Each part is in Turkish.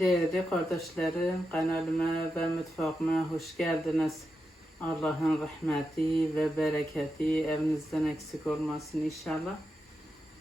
Değerli kardeşlerim, kanalıma ve mutfağıma hoş geldiniz. Allah'ın rahmeti ve bereketi evinizden eksik olmasın inşallah.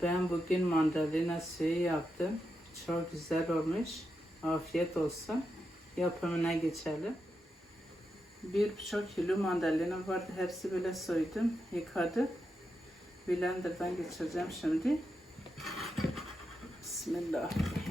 Ben bugün mandalina suyu yaptım. Çok güzel olmuş. Afiyet olsun. Yapımına geçelim. Bir buçuk kilo mandalina vardı. Hepsi böyle soydum, yıkadım. Blender'dan geçireceğim şimdi. Bismillahirrahmanirrahim.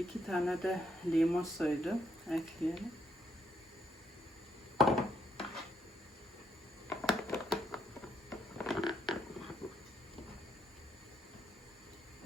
İki tane de limon soydum. Ekleyelim.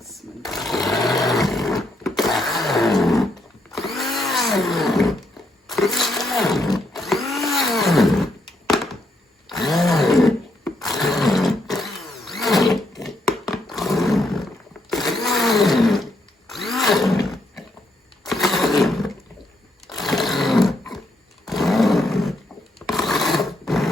Bismillah.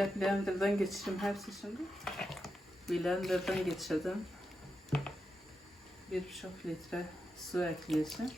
Böyle blenderdan geçireyim hepsi şimdi. Blenderdan geçirdim. Bir buçuk litre su ekleyeceğim.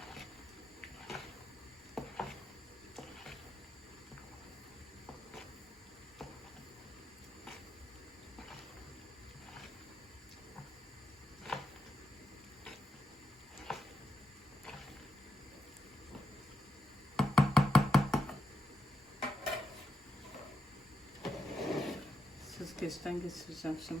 Süzgeçten geçireceğim şimdi.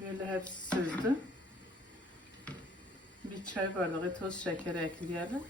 Böyle hepsi süzdüm. Bir çay bardağı toz şekeri ekleyelim.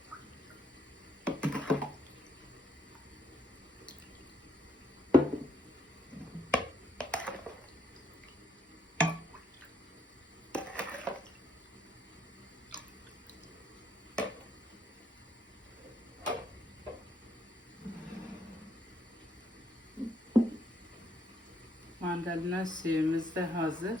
Mandalina suyumuz da hazır.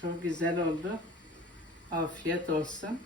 Çok güzel oldu. Afiyet olsun.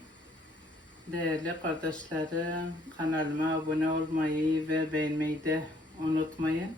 Değerli kardeşlerim, kanalıma abone olmayı ve beğenmeyi de unutmayın.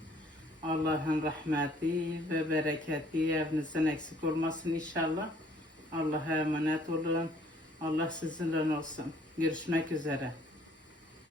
Allah'ın rahmeti ve bereketi evinizden eksik olmasın inşallah. Allah'a emanet olun. Allah sizinle olsun. Görüşmek üzere.